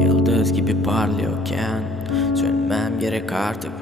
Yıldız gibi parlıyorken Sönmem gerek artık.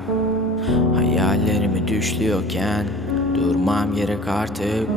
Hayallerimi düşlüyorken Durmam gerek artık.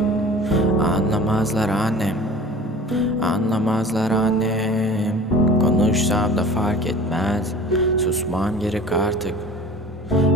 Anlamazlar annem Anlamazlar annem. Konuşsam da fark etmez Susmam gerek artık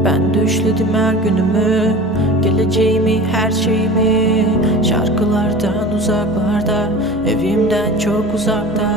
ben düşledim her günümü Geleceğimi her şeyimi. Şarkılardan uzaklarda Evimden çok uzakta.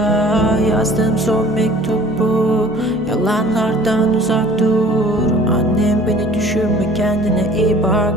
Yazdığım son mektup bu Yalanlardan uzak dur. Annem beni düşünme kendine iyi bak.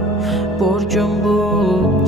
Borcum bu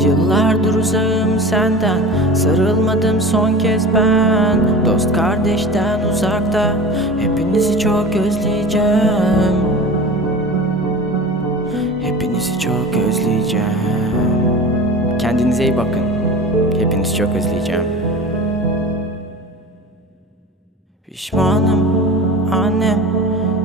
Yıllardır uzağım senden. Sarılmadım son kez ben Dost kardeşten uzakta. Hepinizi çok özleyeceğim Kendinize iyi bakın. Hepinizi çok özleyeceğim. Pişmanım annem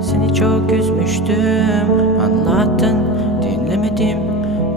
Seni çok üzmüştüm. Anlattın dinlemedim.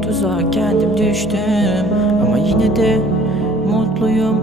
Tuzağa kendim düştüm. Ama yine de mutluyum.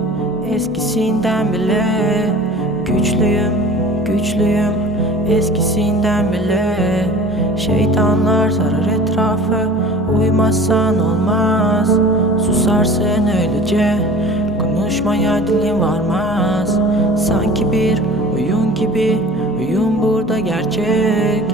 Eskisinden bile. Güçlüyüm, güçlüyüm. Eskisinden bile. Şeytanlar sarar etrafı Uymazsan olmaz. Susarsın öylece Konuşmaya dilin varmaz. Sanki bir oyun gibi Oyun burada gerçek.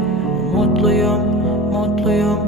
Mutluyum, mutluyum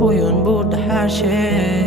Buyun burada her şey.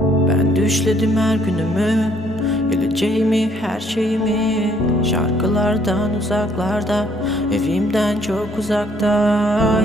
Ben düşledim her günümü Geleceğimi, her şeyimi Şarkılardan uzaklarda Evimden çok uzakta.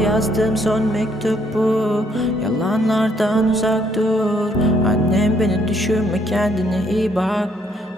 Yazdığım son mektup bu Yalanlardan uzak dur. Annem beni düşünme kendine iyi bak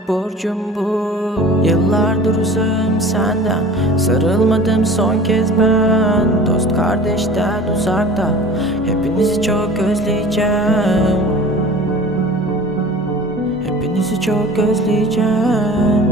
Borcum bu. Yıllardır uzağım senden Sarılmadım son kez ben. Dost kardeşten uzakta Hepinizi çok özleyeceğim.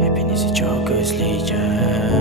Hepinizi çok özleyeceğim.